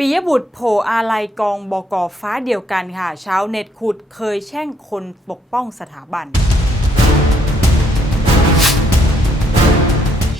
ปิยบุตรโผอาลัยกองบกฟ้าเดียวกันค่ะชาวเน็ตขุดเคยแช่งคนปกป้องสถาบัน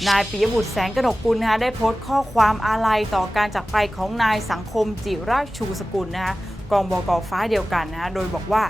นายปิยบุตรแสงกนกกุลนะคะได้โพสต์ข้อความอาลัยต่อการจากไปของนายสังคมจิราชูสกุลนะคะกองบกฟ้าเดียวกันนะคะโดยบอกว่า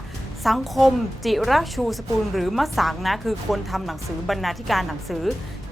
สังคมจิราชูสกุลหรือมะสังนะคือคนทำหนังสือบรรณาธิการหนังสือ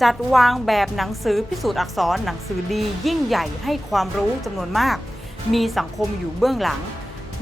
จัดวางแบบหนังสือพิสูจน์อักษรหนังสือดี ยิ่งใหญ่ให้ความรู้จำนวนมาก มีสังคมอยู่เบื้องหลัง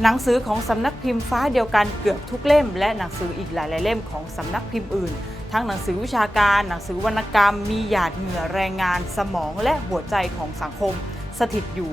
หนังสือของสำนักพิมพ์ฟ้าเดียวกันเกือบทุกเล่ม และหนังสืออีกหลายๆเล่มของสำนักพิมพ์อื่น ทั้งหนังสือวิชาการ หนังสือวรรณกรรม มีหยาดเหงื่อแรงงาน สมองและหัวใจของสังคม สถิตอยู่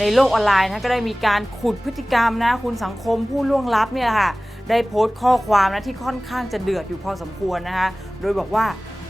ในโลกออนไลน์นะก็ได้มีการขุดพฤติกรรมนะคุณสังคมผู้ล่วงลับเนี่ยแหละค่ะ ได้โพสต์ข้อความนะที่ค่อนข้างจะเดือดอยู่พอสมควรนะคะ โดยบอกว่า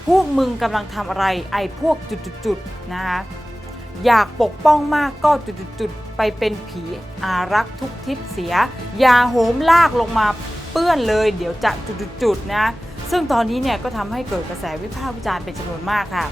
พวกมึงกำลังทำอะไรไอ้พวกจุดๆๆนะคะอยากปกป้องมากก็จุดๆๆไปเป็นผีอารักทุกทิศเสีย อย่าโหมลากลงมาเปื้อนเลย เดี๋ยวจะจุดๆๆนะ ซึ่งตอนนี้เนี่ยก็ทำให้เกิดกระแสวิพากษ์วิจารณ์เป็นจำนวนมากค่ะ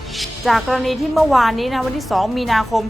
จากกรณีที่เมื่อวานนี้นะวันที่ 2 มีนาคม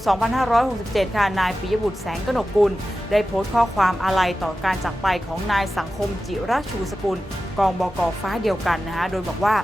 2567 ค่ะ นายปิยบุตรแสงกนกกุล ได้โพสต์ข้อความอาลัยต่อการจากไปของนายสังคมจิรชูสกุล กองบกฟ้าเดียวกันนะคะโดยบอกว่า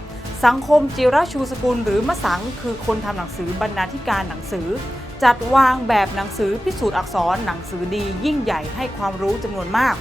สังคมจิรชูสกุล หรือมะสังคือคนทำหนังสือบรรณาธิการหนังสือ จัดวางแบบหนังสือพิสูจน์อักษรหนังสือดี ยิ่งใหญ่ให้ความรู้จำนวนมาก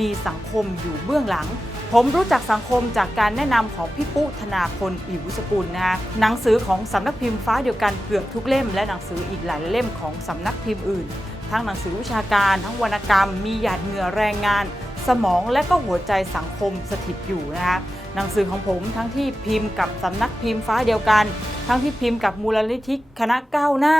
มีสังคมอยู่เบื้องหลัง ผมรู้จักสังคมจากการแนะนำของพี่ปุ๊ธนาพลอิวสกุลนะคะหนังสือของสำนักพิมพ์ฟ้าเดียวกันเกือบทุกเล่ม และหนังสืออีกหลายเล่มของสำนักพิมพ์อื่น ทั้งหนังสือวิชาการทั้งวรรณกรรม มีหยาดเหงื่อแรงงาน สมองและก็หัวใจสังคมสถิตอยู่นะคะหนังสือของผมทั้งที่พิมพ์กับสำนักพิมพ์ฟ้าเดียวกัน ทั้งที่พิมพ์กับมูลนิธิคณะก้าวหน้า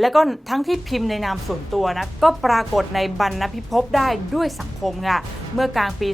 และก็ทั้งที่พิมพ์ในนามส่วนตัวนะก็ปรากฏในบรรณพิภพได้ด้วยสังคมค่ะเมื่อกลางปี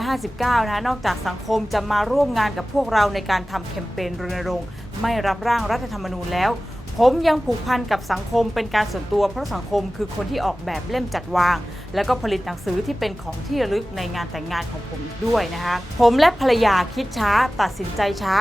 2559 นะนอกจากสังคมจะมาร่วมงานกับพวกเราในการทำแคมเปญรณรงค์ไม่รับร่างรัฐธรรมนูญแล้ว ผมยังผูกพันกับสังคมเป็นการส่วนตัว เพราะสังคมคือคนที่ออกแบบเล่มจัดวาง แล้วก็ผลิตหนังสือที่เป็นของที่ระลึกในงานแต่งงานของผมอีกด้วยนะคะผมและภรรยาคิดช้า ตัดสินใจช้า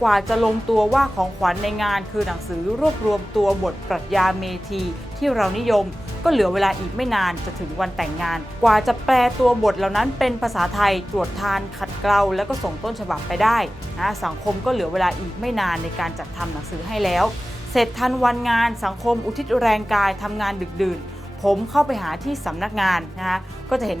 กว่าจะลงตัวว่าของขวัญในงานคือหนังสือรวบรวมตัวบทปรัชญาเมธีที่เรานิยม ก็เหลือเวลาอีกไม่นานจะถึงวันแต่งงาน กว่าจะแปลตัวบทเหล่านั้นเป็นภาษาไทยตรวจทานขัดเกลาแล้วก็ส่งต้นฉบับไปได้นะสังคมก็เหลือเวลาอีกไม่นานในการจัดทำหนังสือให้แล้ว เสร็จทันวันงานสังคมอุทิศแรงกายทำงานดึกดื่น ผมเข้าไปหาที่สำนักงานนะคะก็จะเห็น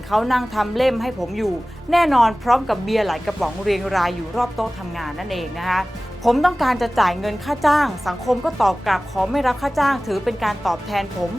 เขานั่งทำเล่มให้ผมอยู่ แน่นอนพร้อมกับเบียร์หลายกระป๋องเรียงรายอยู่รอบโต๊ะทำงานนั่นเองนะคะผมต้องการจะจ่ายเงินค่าจ้าง สังคมก็ตอบกลับขอไม่รับค่าจ้าง ถือเป็นการตอบแทนผม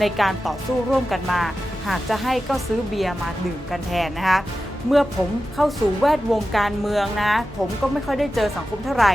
ในการต่อสู้ร่วมกันมา หากจะให้ก็ซื้อเบียร์มาดื่มกันแทนนะคะเมื่อผมเข้าสู่แวดวงการเมืองนะ ผมก็ไม่ค่อยได้เจอสังคมเท่าไหร่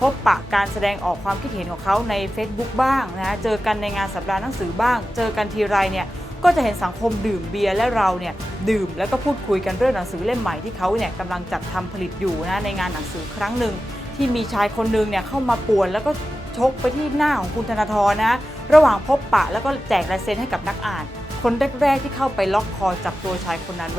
พบปะการแสดงออกความคิดเห็นของเขาใน Facebook บ้างนะเจอกันในงานสัปดาห์หนังสือบ้าง เจอกันทีไรเนี่ยก็จะเห็นสังคมดื่มเบียร์และเราเนี่ยดื่มแล้วก็พูดคุยกันเรื่องหนังสือเล่มใหม่ที่เขาเนี่ยกำลังจัดทำผลิตอยู่นะในงานหนังสือครั้งหนึ่งที่มีชายคนหนึงเนี่ยเข้ามาป่วนแล้วก็ชกไปที่หน้าของคุณธนาธรนะระหว่างพบปะแล้วก็แจกลายเซ็นให้กับนักอ่าน คนแรกๆที่เข้าไปล็อกคอจับตัวชายคนนั้นไ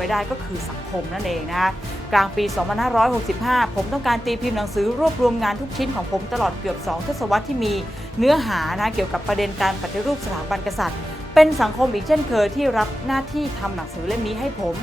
ว้ได้ก็คือสังคมนั่นเองนะคะกลางปี 2565 ผมต้องการตีพิมพ์หนังสือรวบรวมงานทุกชิ้นของผมตลอดเกือบ 2 ทศวรรษที่มีเนื้อหานะเกี่ยวกับประเด็นการปฏิรูปสถาบันกษัตริย์ เป็นสังคมอีกเช่นเคยที่รับหน้าที่ทำหนังสือเล่มนี้ให้ผม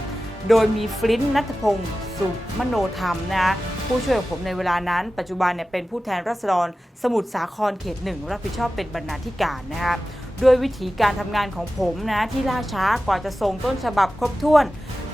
โดยมีฟลินต์นัทพงศ์สุมโนธรรมนะผู้ช่วยของผมในเวลานั้น ปัจจุบันเนี่ยเป็นผู้แทนรัษฎรสมุทรสาครเขตหนึ่งรับผิดชอบเป็นบรรณาธิการนะครับ ด้วยวิธีการทำงานของผมนะที่ล่าช้ากว่าจะส่งต้นฉบับครบถ้วน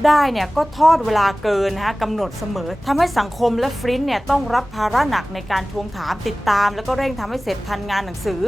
ได้เนี่ยก็ทอดเวลาเกินนะฮะกำหนดเสมอทำให้สังคมและฟรินต์เนี่ยต้องรับภาระหนักในการทวงถามติดตาม แล้วก็เร่งทำให้เสร็จทันงานหนังสือ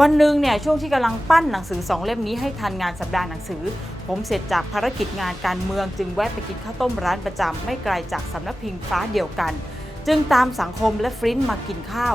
วันหนึ่งเนี่ยช่วงที่กำลังปั้นหนังสือสองเล่มนี้ให้ทันงานสัปดาห์หนังสือ ผมเสร็จจากภารกิจงานการเมือง จึงแวะไปกินข้าวต้มร้านประจำไม่ไกลจากสำนักพิมพ์ฟ้าเดียวกัน จึงตามสังคมและฟรินต์มากินข้าว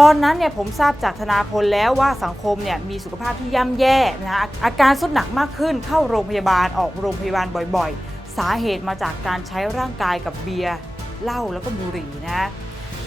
ตอนนั้นเนี่ยผมทราบจากธนาพลแล้วว่าสังคมเนี่ยมีสุขภาพที่ย่ำแย่นะฮะอาการสุดหนักมากขึ้นเข้าโรงพยาบาลออกโรงพยาบาลบ่อยๆ สาเหตุมาจากการใช้ร่างกายกับเบียร์เหล้าแล้วก็บุหรี่นะ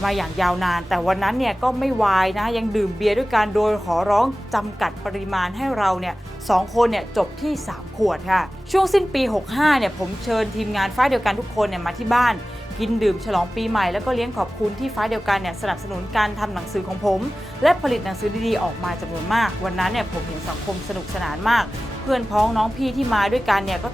มาอย่างยาวนาน แต่วันนั้นเนี่ยก็ไม่วายนะยังดื่มเบียร์ด้วยกันโดยขอร้องจำกัดปริมาณให้เราเนี่ยสองคนเนี่ยจบที่ 3 ขวดค่ะ ช่วงสิ้นปี 65เนี่ยผมเชิญทีมงานฟ้าเดียวกันทุกคนเนี่ยมาที่บ้าน กินดื่มฉลองปีใหม่ แล้วก็เลี้ยงขอบคุณที่ฟ้าเดียวกันเนี่ยสนับสนุนการทำหนังสือของผม และผลิตหนังสือดีๆออกมาจำนวนมาก วันนั้นเนี่ยผมเห็นสังคมสนุกสนานมากเพื่อนพ้องน้องพี่ที่มาด้วยกันเนี่ยก็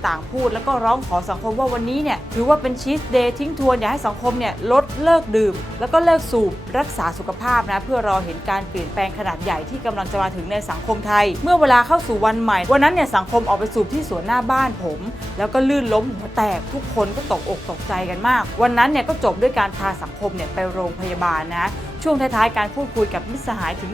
ต่างพูดแล้วก็ร้องขอสังคมว่าวันนี้เนี่ยถือว่าเป็นชีสเดย์ทิ้งทวนอยากให้สังคมเนี่ยลดเลิกดื่ม แล้วก็เลิกสูบรักษาสุขภาพนะเพื่อรอเห็นการเปลี่ยนแปลงขนาดใหญ่ที่กำลังจะมาถึงในสังคมไทย เมื่อเวลาเข้าสู่วันใหม่ วันนั้นเนี่ยสังคมออกไปสูบที่สวนหน้าบ้านผม แล้วก็ลื่นล้มหัวแตกทุกคนก็ตกอกตกใจกันมาก วันนั้นเนี่ยก็จบด้วยการพาสังคมเนี่ยไปโรงพยาบาลนะ ช่วงท้ายๆการพูดคุยกับมิตรสหายถึง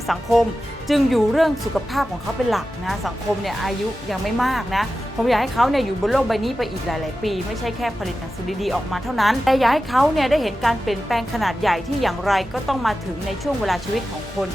สังคม จึงอยู่เรื่องสุขภาพของเขาเป็นหลักนะสังคมเนี่ยอายุยังไม่มากนะ ผมอยากให้เขาเนี่ยอยู่บนโลกใบนี้ไปอีกหลาย ๆ ปี ไม่ใช่แค่ผลิตหนังสือดีๆออกมาเท่านั้น แต่อยากให้เขาเนี่ยได้เห็นการเปลี่ยนแปลงขนาดใหญ่ที่อย่างไรก็ต้องมาถึงในช่วงเวลาชีวิตของคน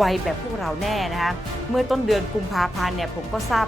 วัยแบบพวกเราแน่นะคะเมื่อต้นเดือนกุมภาพันธ์เนี่ยผมก็ทราบ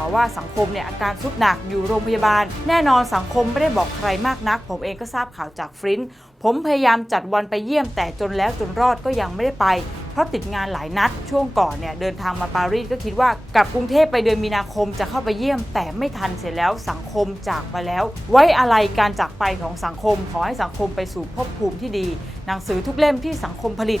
ว่าสังคมเนี่ยอาการสุดหนักอยู่โรงพยาบาล แน่นอนสังคมไม่ได้บอกใครมากนัก ผมเองก็ทราบข่าวจากฟรินท์ผมพยายามจัดวันไปเยี่ยมแต่จนแล้วจนรอดก็ยังไม่ได้ไป เพราะติดงานหลายนัดช่วงก่อนเนี่ยเดินทางมาปารีสก็คิดว่ากลับกรุงเทพไปเดือนมีนาคมจะเข้าไปเยี่ยม แต่ไม่ทันเสร็จแล้วสังคมจากไปแล้ว ไว้อะไรการจากไปของสังคม ขอให้สังคมไปสู่ภพภูมิที่ดี หนังสือทุกเล่มที่สังคมผลิต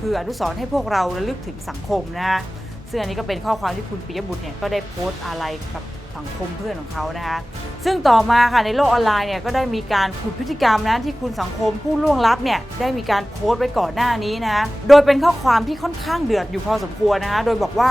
คืออนุสรณ์ให้พวกเราระลึกถึงสังคมนะฮะ ซึ่งอันนี้ก็เป็นข้อความที่คุณปิยบุตรเนี่ยก็ได้โพสต์อะไรกับสังคมเพื่อนของเขานะคะซึ่งต่อมาค่ะในโลกออนไลน์เนี่ยก็ได้มีการขุดพฤติกรรมนะที่คุณสังคมผู้ล่วงลับเนี่ยได้มีการโพสต์ไว้ก่อนหน้านี้นะโดยเป็นข้อความที่ค่อนข้างเดือดอยู่พอสมควรนะคะโดยบอกว่า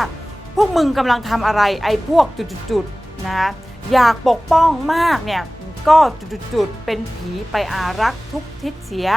พวกมึงกำลังทำอะไรไอ้พวกจุดๆนะะอยากปกป้องมากเนี่ยก็จุดๆเป็นผีไปอารักทุกทิศเสีย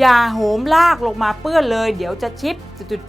อย่าโหมลากลงมาเปื้อนเลย เดี๋ยวจะชิป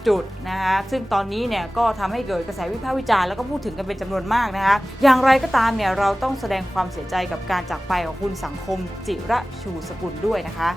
จุดๆนะคะซึ่งตอนนี้เนี่ยก็ทำให้เกิดกระแสวิพากษ์วิจารณ์แล้วก็พูดถึงกันเป็นจำนวนมากนะคะอย่างไรก็ตามเนี่ยเราต้องแสดงความเสียใจกับการจากไปของคุณสังคมจิระชูสกุลด้วยนะคะ